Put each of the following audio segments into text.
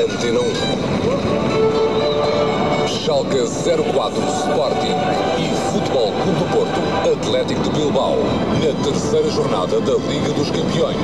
Antena 1. Schalke 04 Sporting e Futebol Clube do Porto Atlético de Bilbao na terceira jornada da Liga dos Campeões.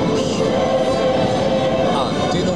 Antena 1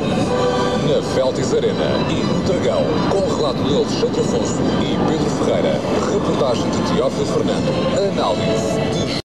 na Feltis Arena e no Dragão com relato de Alexandre Afonso e Pedro Ferreira, reportagem de Teófilo Fernando, análise de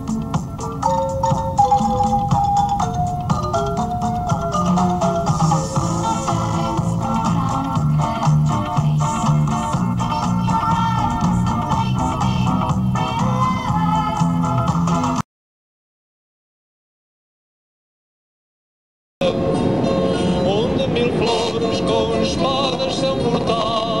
com espadas são mortais.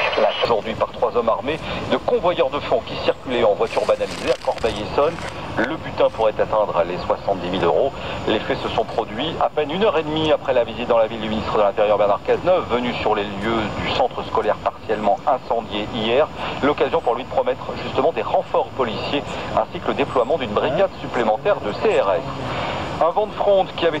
Un aujourd'hui par trois hommes armés de convoyeurs de fonds qui circulaient en voiture banalisée à Corbeil-Essonne. Le butin pourrait atteindre les 70 000 euros. Les faits se sont produits à peine une heure et demie après la visite dans la ville du ministre de l'Intérieur Bernard Cazeneuve, venu sur les lieux du centre scolaire partiellement incendié hier. L'occasion pour lui de promettre justement des renforts policiers ainsi que le déploiement d'une brigade supplémentaire de CRS. Un vent de fronde qui avait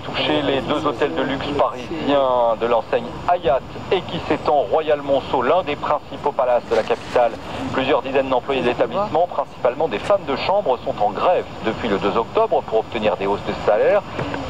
touché les deux hôtels de luxe parisiens de l'enseigne Hayat et qui s'étend Royal Monceau, l'un des principaux palaces de la capitale. Plusieurs dizaines d'employés de l'établissement, principalement des femmes de chambre, sont en grève depuis le 2 octobre pour obtenir des hausses de salaire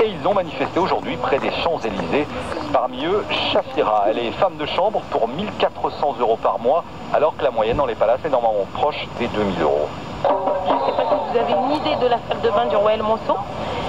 et ils ont manifesté aujourd'hui près des Champs-Élysées. Parmi eux, Shafira, elle est femme de chambre pour 1400 euros par mois alors que la moyenne dans les palaces est normalement proche des 2000 euros. Je ne sais pas si vous avez une idée de la salle de bain du Royal Monceau.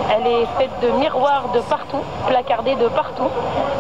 Elle est faite de miroirs de partout, placardés de partout.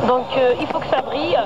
Donc euh, il faut que ça brille.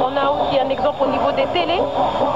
On a aussi un exemple au niveau des télés.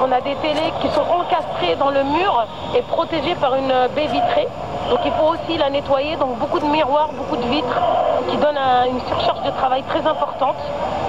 On a des télés qui sont encastrées dans le mur et protégées par une baie vitrée. Donc il faut aussi la nettoyer. Donc beaucoup de miroirs, beaucoup de vitres qui donnent un- une surcharge de travail très importante.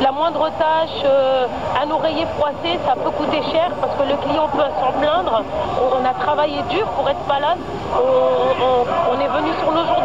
La moindre tâche, euh, un oreiller froissé, ça peut coûter cher parce que le client peut s'en plaindre. On, a travaillé dur pour être palace. On, on- on est venu sur nos jours.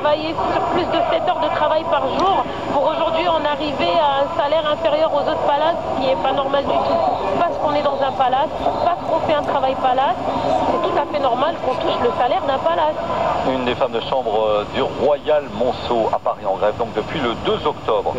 Travaillé sur plus de 7 heures de travail par jour. Pour aujourd'hui, on arrivait à un salaire inférieur aux autres palaces, ce qui n'est pas normal du tout. Parce qu'on est dans un palace, parce qu'on fait un travail palace, tout à fait normal qu'on touche le salaire d'un palace. Une des femmes de chambre euh, du Royal Monceau à Paris en grève donc depuis le 2 octobre.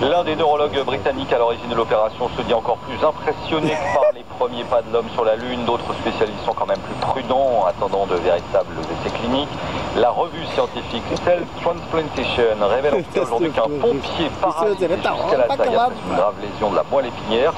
L'un des neurologues britanniques à l'origine de l'opération se dit encore plus impressionné par les premiers pas de l'homme sur la Lune. D'autres spécialistes sont quand même plus prudents en attendant de véritables essais cliniques. La revue scientifique Cell Transplantation révèle aujourd'hui qu'un pompier paralysé jusqu'à la taille après une grave lésion de la moelle épinière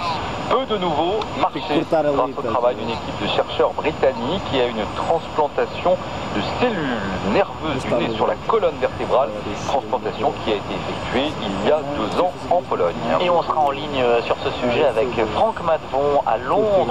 peut de nouveau marcher grâce au travail d'une équipe de chercheurs britanniques qui a une transplantation de cellules nerveuses du nez sur la colonne vertébrale, transplantation qui a été effectuée il y a deux ans en Pologne. Et on sera en ligne euh, sur ce sujet avec Franck Madvon à Londres.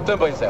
também, Zé.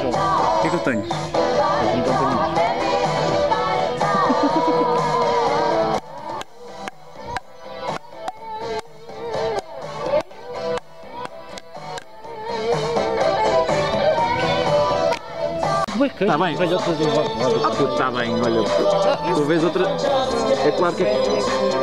Que, que eu tenho? Eu não tenho Está bem, olha outra vez. Ah, puto, está bem, olha. Tu vês outra. É claro que é.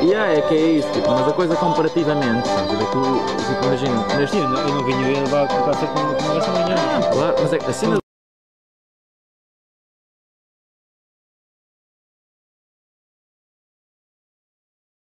Yeah, é que é isso, tipo, mas a coisa comparativamente. Sabe? Tu, tipo, imagina. Neste... Eu eu não vinha ver levar por causa com uma conversa amanhã. Claro, mas é que assim.